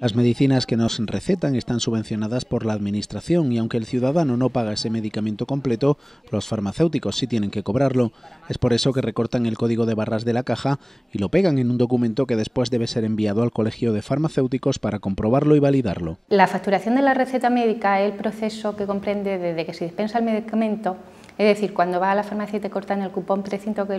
Las medicinas que nos recetan están subvencionadas por la Administración y aunque el ciudadano no paga ese medicamento completo, los farmacéuticos sí tienen que cobrarlo. Es por eso que recortan el código de barras de la caja y lo pegan en un documento que después debe ser enviado al Colegio de Farmacéuticos para comprobarlo y validarlo. La facturación de la receta médica es el proceso que comprende desde que se dispensa el medicamento, es decir, cuando vas a la farmacia y te cortan el cupón precinto que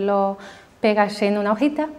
lo pegas en una hojita,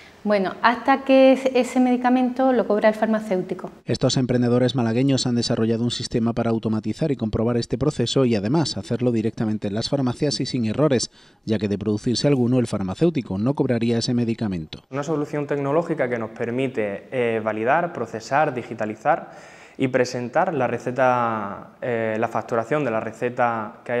bueno, hasta que ese medicamento lo cobra el farmacéutico. Estos emprendedores malagueños han desarrollado un sistema para automatizar y comprobar este proceso y además hacerlo directamente en las farmacias y sin errores, ya que de producirse alguno el farmacéutico no cobraría ese medicamento. Una solución tecnológica que nos permite eh, validar, procesar, digitalizar y presentar la receta, eh, la facturación de la receta que hay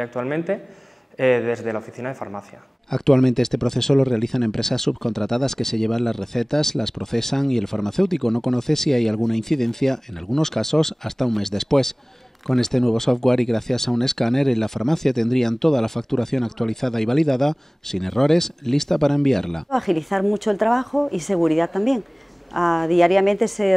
actualmente eh, desde la oficina de farmacia. Actualmente este proceso lo realizan empresas subcontratadas que se llevan las recetas, las procesan y el farmacéutico no conoce si hay alguna incidencia, en algunos casos hasta un mes después. Con este nuevo software y gracias a un escáner en la farmacia tendrían toda la facturación actualizada y validada, sin errores, lista para enviarla. Agilizar mucho el trabajo y seguridad también. Ah, diariamente se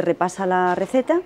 repasa la receta,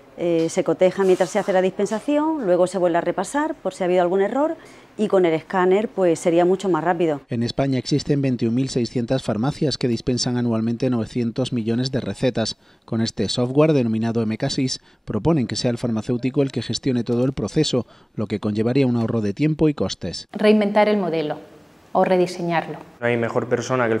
eh, se coteja mientras se hace la dispensación, luego se vuelve a repasar por si ha habido algún error y con el escáner pues sería mucho más rápido. En España existen 21.600 farmacias que dispensan anualmente 900 millones de recetas. Con este software denominado MKSIS proponen que sea el farmacéutico el que gestione todo el proceso, lo que conllevaría un ahorro de tiempo y costes. Reinventar el modelo o rediseñarlo. No hay mejor persona que el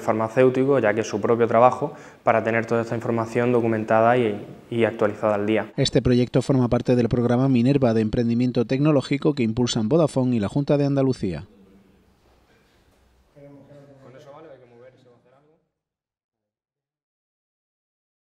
farmacéutico, ya que es su propio trabajo, para tener toda esta información documentada y, y, actualizada al día. Este proyecto forma parte del programa Minerva de Emprendimiento Tecnológico que impulsan Vodafone y la Junta de Andalucía.